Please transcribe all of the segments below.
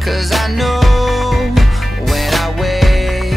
Cause I know when I wake,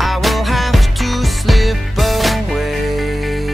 I will have to slip away.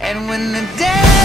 And when the day